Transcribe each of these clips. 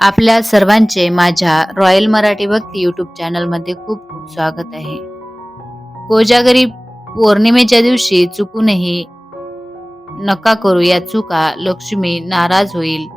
आपल्या सर्वांचे माझ्या रॉयल मराठी भक्ती यूट्यूब चॅनलमध्ये खूप खूप स्वागत आहे. कोजागरी पौर्णिमेच्या दिवशी चुकूनही नका करू या चुका लक्ष्मी नाराज होईल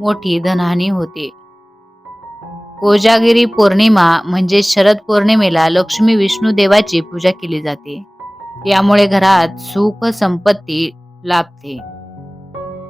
मोठी धनहानी होते. कोजागिरी पौर्णिमा म्हणजे शरद पौर्णिमेला लक्ष्मी विष्णू देवाची पूजा केली जाते. यामुळे घरात सुख संपत्ती लाभते.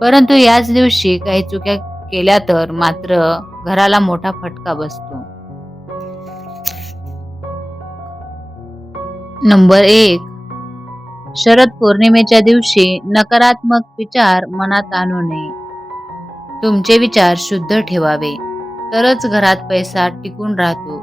परंतु याच दिवशी काही चुक्या केल्या तर मात्र घराला मोठा फटका बसतो. नंबर एक. शरद पौर्णिमेच्या दिवशी नकारात्मक विचार मनात आणू नये. तुमचे विचार शुद्ध ठेवावे. तरच घरात पैसा टिकून राहतो.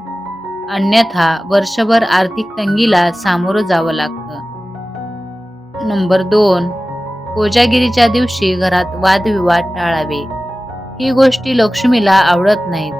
अन्यथा वर्षभर आर्थिक तंगीला सामोरं जावं लागतं. नंबर दोन. कोजागिरीच्या दिवशी घरात वादविवाद टाळावे. ही गोष्टी लक्ष्मीला आवडत नाहीत.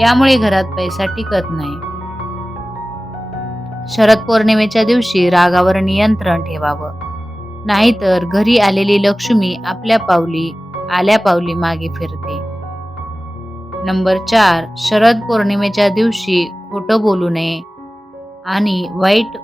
यामुळे घरात पैसा टिकत नाही. शरद पौर्णिमेच्या दिवशी रागावर नियंत्रण ठेवावं. नाहीतर घरी आलेली लक्ष्मी आपल्या पावली आल्या पावली मागे फिरते. नंबर चार शरद पौर्णिमेच्या दिवशी खोटं बोलू नये आणि वाईट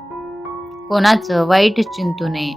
कोणाचं वाईट चिंतू नये.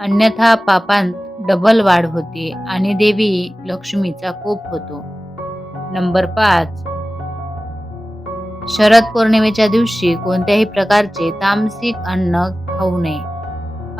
अन्यथा पापांत डबल वाढ होते आणि देवी लक्ष्मीचा कोप होतो. नंबर पाच. शरद पौर्णिमेच्या दिवशी कोणत्याही प्रकारचे तामसिक अन्न खाऊ नये.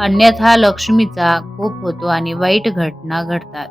अन्यथा लक्ष्मीचा कोप होतो आणि वाईट घटना घडतात.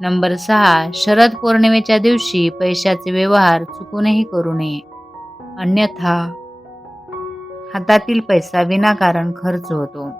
नंबर सहा. शरद पौर्णिमेच्या दिवशी पैशाचे व्यवहार चुकूनही करू नये. अन्यथा हातातील पैसा विनाकारण खर्च होतो.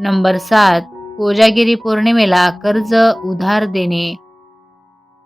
नंबर सात कोजागिरी पौर्णिमेला कर्ज उधार देणे.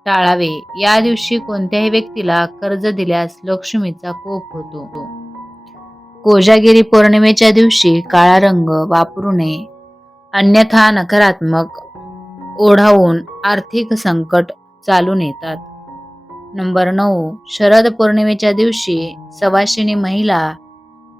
टाळावे. या दिवशी कोणत्याही व्यक्तीला कर्ज दिल्यास लक्ष्मीचा कोप होतो. कोजागिरी पौर्णिमेच्या दिवशी काळा रंग वापरू नये. अन्यथा नकारात्मक ओढावून आर्थिक संकट चालून येतात. नंबर नऊ शरद पौर्णिमेच्या दिवशी सवाशिनी महिला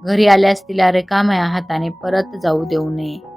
घरी आल्यास तिला रिकाम्या हाताने परत जाऊ देऊ नये.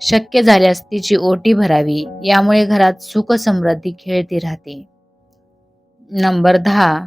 शक्य झाल्यास तिची ओटी भरावी. यामुळे घरात सुख समृद्धी खेळती राहते. नंबर दहा.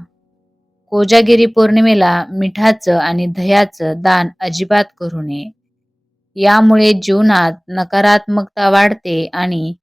कोजागिरी पौर्णिमेला मिठाचं आणि दह्याचं दान अजिबात करू नये. यामुळे जीवनात नकारात्मकता वाढते आणि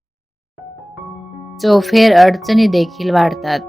चौफेर अडचणी देखील वाढतात.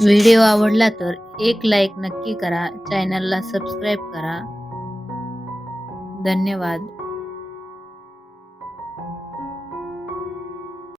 व्हिडिओ आवडला तर एक लाईक नक्की करा. चॅनलला सबस्क्राईब करा. धन्यवाद.